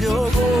주려고.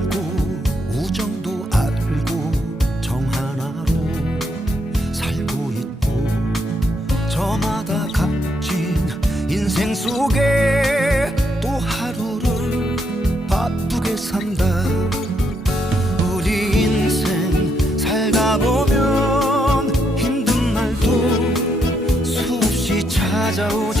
so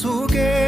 속에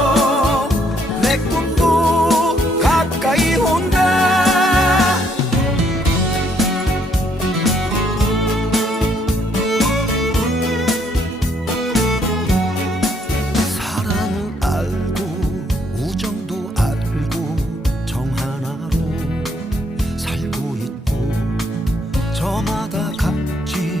너마다 값진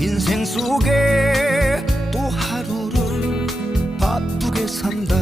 인생 속에 또 하루를 바쁘게 산다.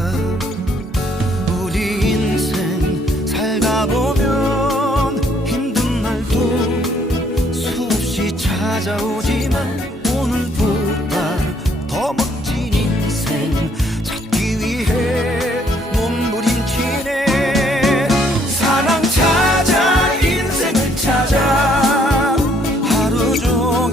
우리 인생 살다 보면 힘든 날도 수없이 찾아오지만 오늘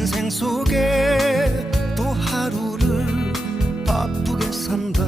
인생 속에 또 하루를 바쁘게 산다.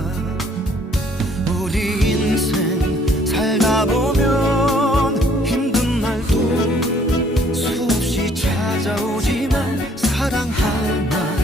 우리 인생 살다 보면 힘든 날도 수없이 찾아오지만 사랑 하나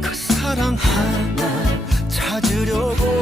그 사랑 하나 찾으려고